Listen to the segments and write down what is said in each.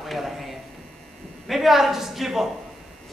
on the other hand, maybe I ought to just give up.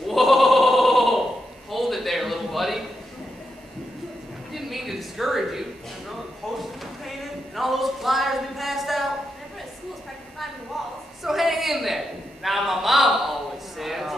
Whoa! Hold it there, little buddy. I didn't mean to discourage you. You know, the posters we painted and all those flyers we passed out. Everyone at school is practically climbing the walls. So hang in there. Now, my mama always says,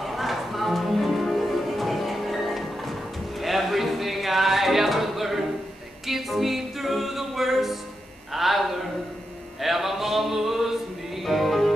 everything I ever learned that gets me through the worst, I learned at my mama's knee.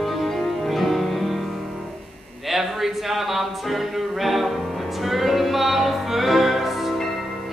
Every time I'm turned around, I turn to mama first.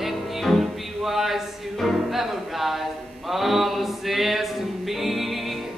And you'd be wise to memorize what mama says to me.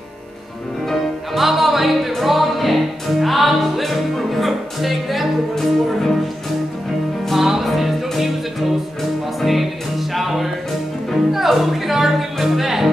Now my mama ain't been wrong yet. I'm living proof. Take that for what it's worth. Mama says don't use a toaster while standing in the shower. No, who can argue with that?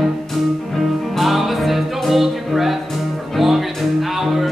Mama says don't hold your breath for longer than an hour.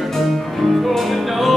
Woman knows where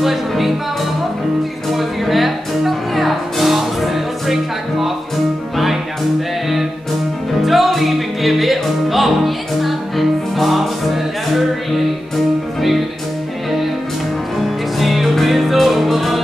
pleasure of meeting my mama? These boys here have. Help me out. Said, don't drink hot coffee, lying down in bed. Don't even give it a thought. It's a mess. Mama said, never eat anything bigger than your head. If she whiz over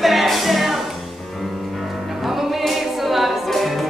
back down. Now Mama makes a lot of sense.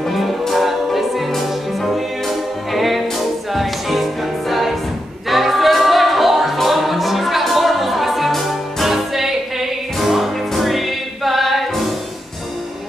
I listen, she's clear and concise. Daddy says but she's got missing. I say, hey, free.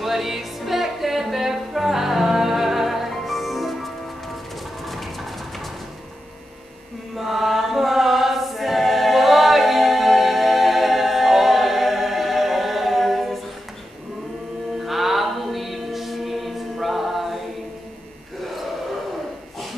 What do you expect at that price? My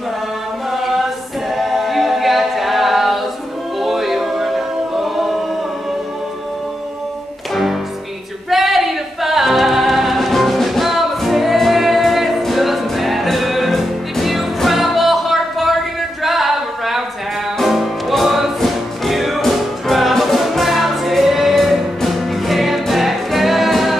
Krishna